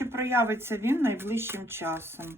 Чи проявиться він найближчим часом?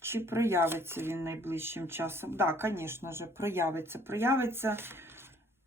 Чи проявиться він найближчим часом? Так, да, звісно ж, проявиться. Проявиться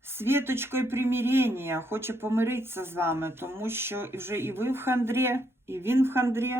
світочкою примирення, хоче помиритися з вами, тому що вже і ви в хандрі, і він в хандрі,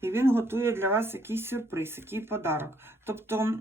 і він готує для вас якийсь сюрприз, який подарок. Тобто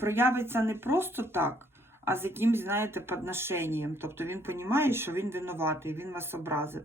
проявиться не просто так, а з якимсь, знаєте, подношенням. Тобто він розуміє, що він винуватий, він вас образив.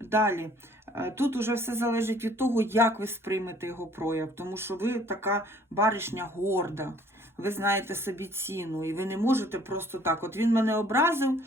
Далі, е, тут уже все залежить від того, як ви сприймете його прояв, тому що ви така баришня горда, ви знаєте собі ціну, і ви не можете просто так. От він мене образив,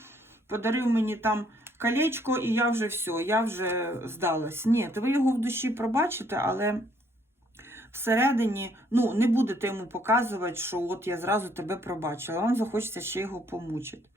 подарив мені там колечко, і я вже все, я вже здалась. Ні, ви його в душі пробачите, але всередині ну, не будете йому показувати, що от я зразу тебе пробачила. Вам захочеться ще його помучити.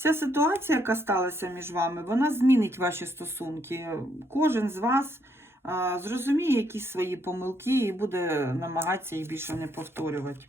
Ця ситуація, яка сталася між вами, вона змінить ваші стосунки. Кожен з вас а, зрозуміє якісь свої помилки і буде намагатися їх більше не повторювати.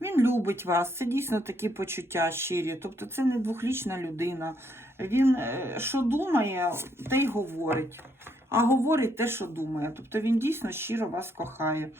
Він любить вас, це дійсно такі почуття щирі. Тобто це не двохлічна людина. Він е, що думає, те й говорить. А говорить те, що думає. Тобто він дійсно щиро вас кохає.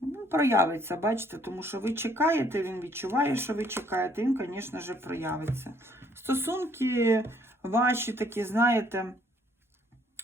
Ну, проявиться, бачите, тому що ви чекаєте, він відчуває, що ви чекаєте, він, звісно ж, проявиться. Стосунки ваші такі, знаєте,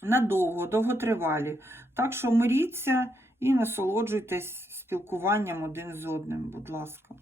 надовго, довготривалі. Так що миріться і насолоджуйтесь спілкуванням один з одним, будь ласка.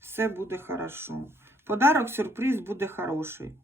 Все буде хорошо. Подарок, сюрприз буде хороший.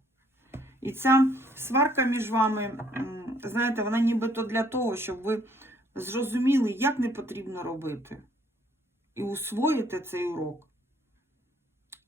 І ця сварка між вами, знаєте, вона нібито для того, щоб ви зрозуміли, як не потрібно робити. І усвоїте цей урок.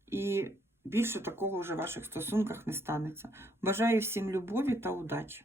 І більше такого вже в ваших стосунках не станеться. Бажаю всім любові та удачі!